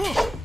Huh!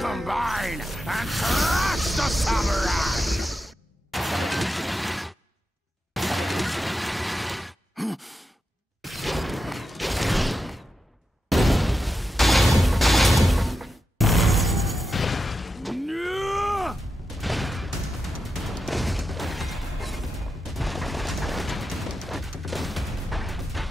Combine and crush the samurai!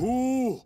cool.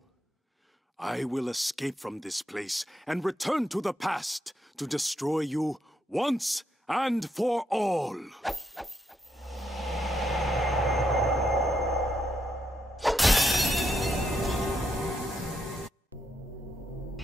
I will escape from this place and return to the past to destroy you once and for all.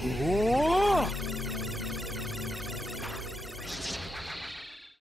Whoa.